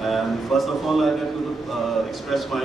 And first of all, I'd like to uh, express my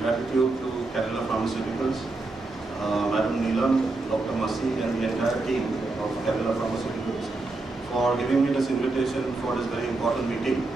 gratitude to Cadila Pharmaceuticals, uh, Madam Neelam, Dr. Masi, and the entire team of Cadila Pharmaceuticals for giving me this invitation for this very important meeting,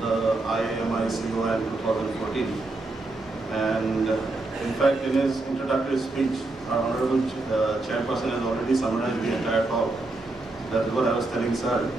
the IAMICON 2014. And uh, in fact, in his introductory speech, our Honorable uh, Chairperson has already summarized the entire talk. That is what I was telling sir.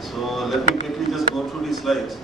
So let me quickly just go through these slides.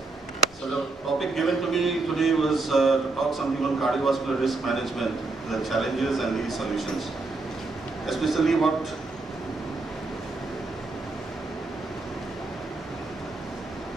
So the topic given to me today was uh, to talk something on cardiovascular risk management, the challenges and the solutions. Especially what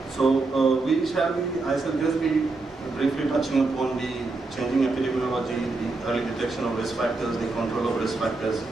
So uh, we shall be, I shall just be briefly touching upon the changing epidemiology, the early detection of risk factors, the control of risk factors,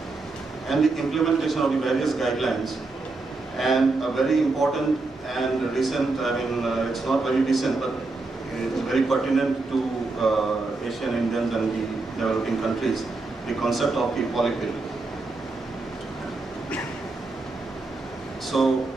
and the implementation of the various guidelines. And a very important and recent, I mean, uh, it's not very recent, but it's very pertinent to uh, Asian Indians and the developing countries, the concept of the polypill. So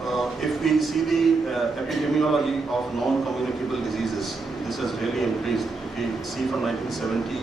uh, if we see the uh, epidemiology of non-communicable diseases, this has really increased. If we see from 1970,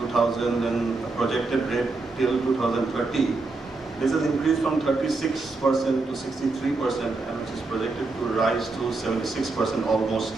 2000 and projected rate till 2030, this has increased from 36% to 63% and which is projected to rise to 76% almost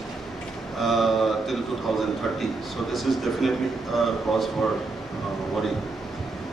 uh, till 2030. So this is definitely a cause for uh, worry.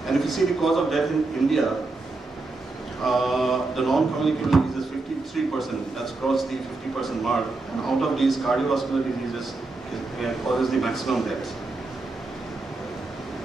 And if you see the cause of death in India, uh, the non-communicable diseases 53%, that's crossed the 50% mark, and out of these cardiovascular diseases is, uh, causes the maximum deaths.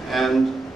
And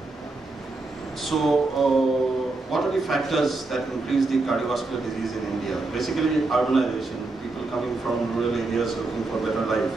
so, uh, what are the factors that increase the cardiovascular disease in India? Basically, urbanization, people coming from rural areas looking for better life.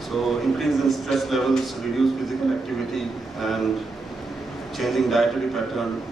So, increase in stress levels, reduced physical activity, and changing dietary pattern,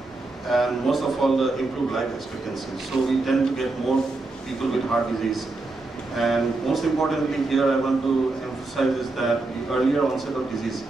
and most of all the improved life expectancy. So we tend to get more people with heart disease. And most importantly here I want to emphasize is that the earlier onset of disease.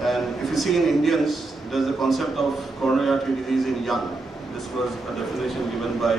And if you see in Indians, there's the concept of coronary artery disease in young. This was a definition given by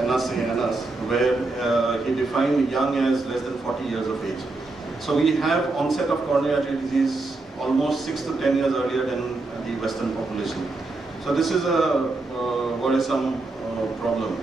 Enas Enas, where uh, he defined young as less than 40 years of age. So we have onset of coronary artery disease almost 6 to 10 years earlier than the Western population. So this is a uh, worrisome uh, problem.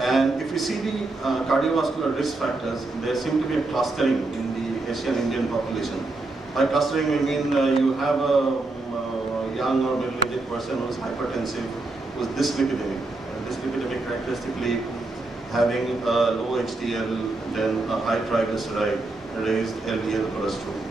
And if you see the uh, cardiovascular risk factors, there seem to be a clustering in the Asian Indian population. By clustering, we mean uh, you have a young or middle-aged person who is hypertensive, who is dyslipidemic. Uh, dyslipidemic characteristically having a low HDL, then a high triglyceride, raised LDL cholesterol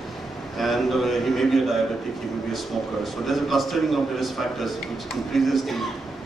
and uh, he may be a diabetic, he may be a smoker. So there's a clustering of the risk factors which increases the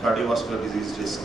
cardiovascular disease risk.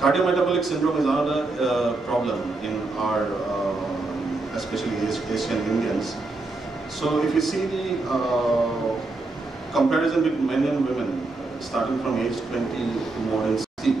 Cardiometabolic syndrome is another uh, problem in our, uh, especially Asian Indians. So if you see the uh, comparison with men and women, starting from age 20 to more than 60,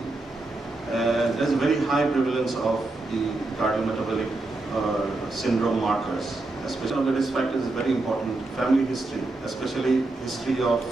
uh, there's a very high prevalence of the cardiometabolic uh, syndrome markers especially the risk factors is very important. Family history, especially history of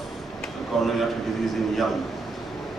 coronary artery disease in young.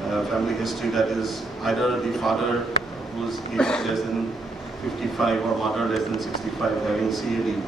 Uh, family history that is either the father who's less than 55 or mother less than 65 having CAD.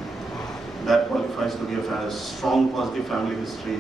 That qualifies to be a strong positive family history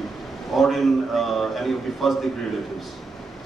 or in uh, any of the first degree relatives.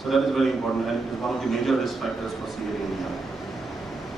So that is very important and it is one of the major risk factors for young.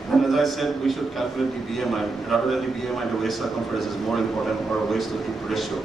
And as I said, we should calculate the BMI. Rather than the BMI, the waist circumference is more important or a waist to hip ratio.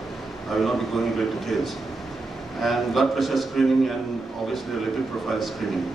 I will not be going into details. And blood pressure screening and obviously lipid profile screening.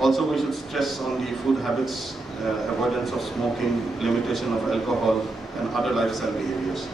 Also, we should stress on the food habits, uh, avoidance of smoking, limitation of alcohol, and other lifestyle behaviors.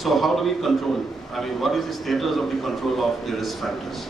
So how do we control? I mean, what is the status of the control of the risk factors?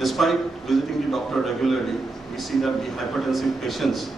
Despite visiting the doctor regularly, we see that the hypertensive patients,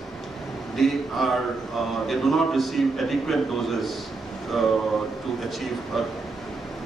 they are, uh, they do not receive adequate doses uh, to achieve a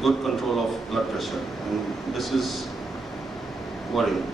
good control of blood pressure. And this is worrying.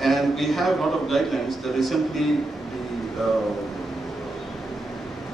And we have a lot of guidelines. The recently, the uh,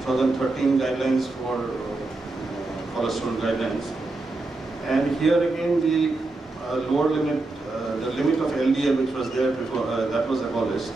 2013 guidelines for uh, cholesterol guidelines. And here again, the uh, lower limit uh, the limit of LDL which was there before, uh, that was abolished.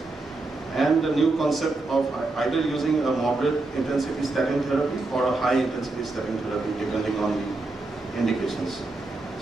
and the new concept of either using a moderate intensity statin therapy or a high intensity statin therapy depending on the indications.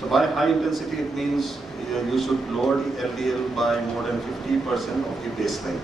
So by high intensity it means uh, you should lower the LDL by more than 50% of the baseline.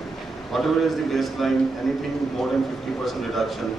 Whatever is the baseline, anything more than 50% reduction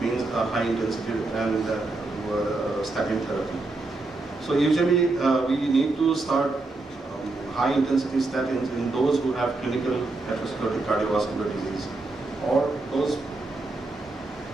means a high intensity and uh, uh, statin therapy. So usually uh, we need to start um, high intensity statins in those who have clinical atherosclerotic cardiovascular disease or those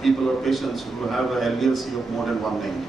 people or patients who have a LDL-C of more than 190.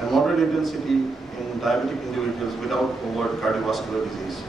And moderate intensity in diabetic individuals without overt cardiovascular disease.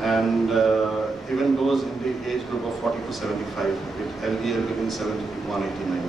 And uh, even those in the age group of 40 to 75 with LDL between 70 to 189.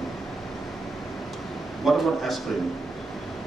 What about aspirin?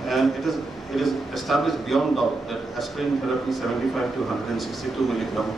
And it is, it is established beyond doubt that aspirin therapy 75 to 162 milligram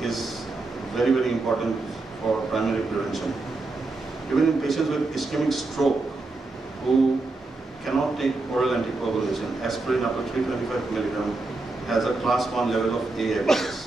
is very, very important for primary prevention. Even in patients with ischemic stroke who cannot take oral anticoagulation, aspirin up to 325 milligram has a class 1 level of A.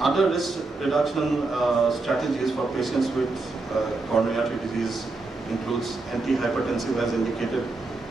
Other risk reduction uh, strategies for patients with uh, coronary artery disease includes antihypertensive as indicated,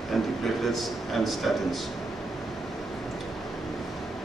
antiplatelets and statins.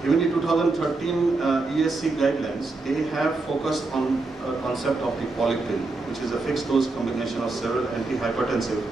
Even the 2013 uh, ESC guidelines, they have focused on a concept of the polypill, which is a fixed dose combination of several antihypertensive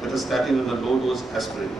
with a statin and a low dose aspirin,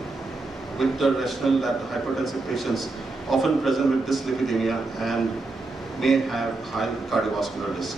with the rationale that hypertensive patients often present with dyslipidemia and may have high cardiovascular risk.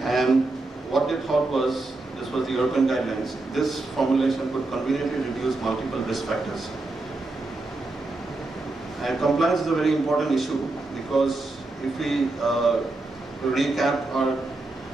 And what they thought was this was the European guidelines, this formulation could conveniently reduce multiple risk factors. And compliance is a very important issue because if we uh, recap our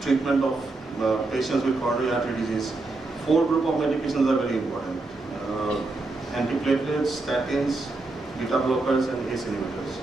treatment of uh, patients with coronary artery disease, four group of medications are very important. Uh, antiplatelets, statins, beta blockers and ACE inhibitors.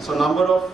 So number of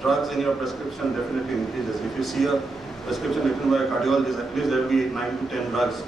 drugs in your prescription definitely increases. If you see a prescription written by a cardiologist, at least there will be 9 to 10 drugs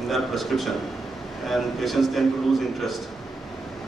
in that prescription and patients tend to lose interest.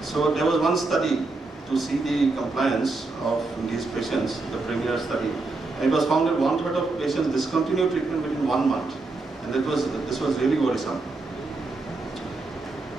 So there was one study to see the compliance of these patients, the premier study, and it was found that one third of patients discontinued treatment within one month, and that was this was really worrisome.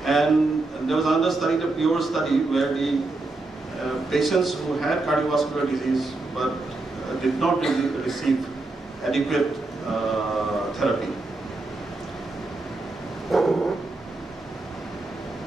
And there was another study, the PURE study, where the uh, patients who had cardiovascular disease but uh, did not receive adequate uh, therapy.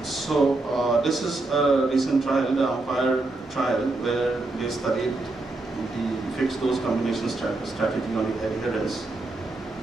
So uh, this is a recent trial, the Umpire trial, where they studied the fixed dose combination strategy on the adherence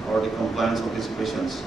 or the compliance of these patients.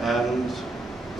And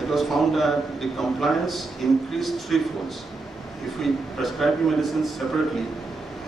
it was found that the compliance increased threefold. if we prescribe the medicines separately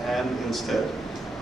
and instead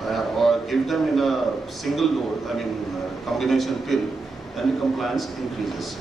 uh, or give them in a single dose, I mean uh, combination pill, then the compliance increases.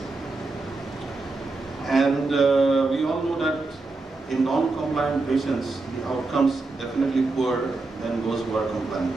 And uh, we all know that in non-compliant patients, the outcomes definitely poorer than those who are compliant.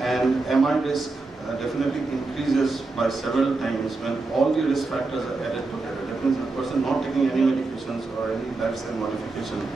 And MI risk uh, definitely increases by several times when all the risk factors are added together. That means a person not taking any medications or any lifestyle modification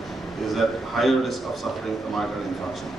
is at higher risk of suffering a myocardial infarction.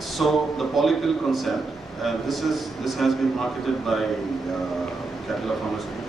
So the polypill concept, uh, this is this has been marketed by uh, Cadila Pharmaceuticals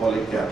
Polycap.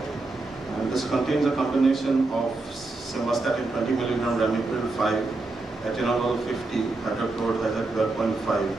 And this contains a combination of simvastatin 20 milligram, ramipril 5, atenolol 50, hydrochlorothiazide 12.5,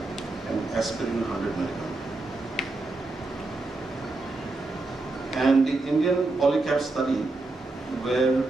and aspirin 100 milligram. And the Indian Polycap study where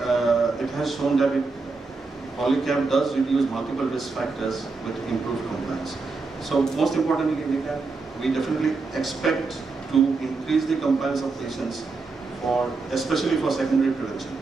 uh, it has shown that it, Polycap does reduce multiple risk factors with improved compliance. So most importantly, we definitely expect to increase the compliance of patients for, especially for secondary prevention.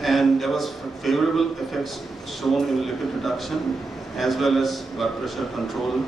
And there was favorable effects shown in lipid reduction as well as blood pressure control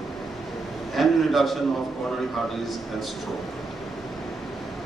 and reduction of coronary heart disease and stroke.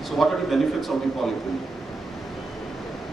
So what are the benefits of the polypill?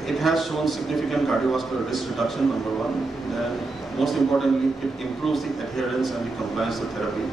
It has shown significant cardiovascular risk reduction, number one. Then, most importantly, it improves the adherence and the compliance to therapy.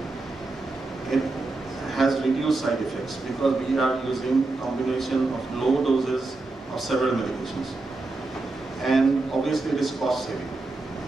It has reduced side effects because we are using combination of low doses of several medications. And obviously it is cost saving.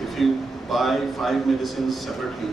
If you buy five medicines separately,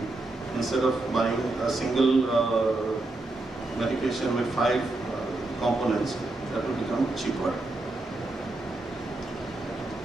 instead of buying a single uh, medication with five components, that will become cheaper.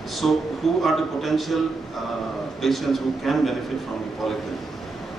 So who are the potential uh, patients who can benefit from the polypill?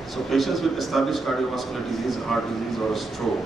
So patients with established cardiovascular disease, heart disease or stroke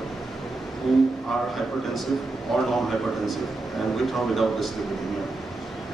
who are hypertensive or non-hypertensive and with or without dyslipidemia.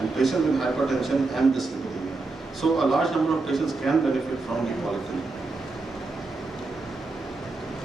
And patients with hypertension and dyslipidemia. So a large number of patients can benefit from the polypill.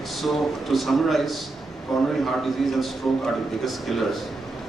So to summarize, coronary heart disease and stroke are the biggest killers.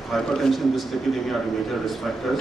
Hypertension, dyslipidemia are the major risk factors.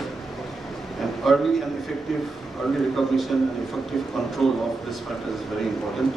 And early and effective, early recognition and effective control of risk factors is very important.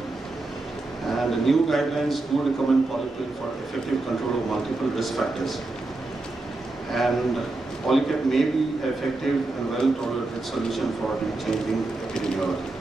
And the new guidelines do recommend polypill for effective control of multiple risk factors. And Polycap may be effective and well-tolerated solution for the changing epidemiology.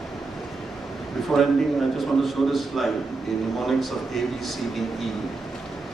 Before ending, I just want to show this slide, the mnemonics of A, B, C, D, E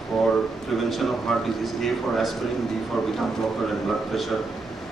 for prevention of heart disease, A for aspirin, B for beta blocker and blood pressure,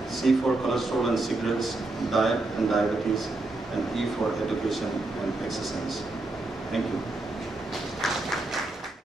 C for cholesterol and cigarettes, diet and diabetes, and E for education and exercise. Thank you.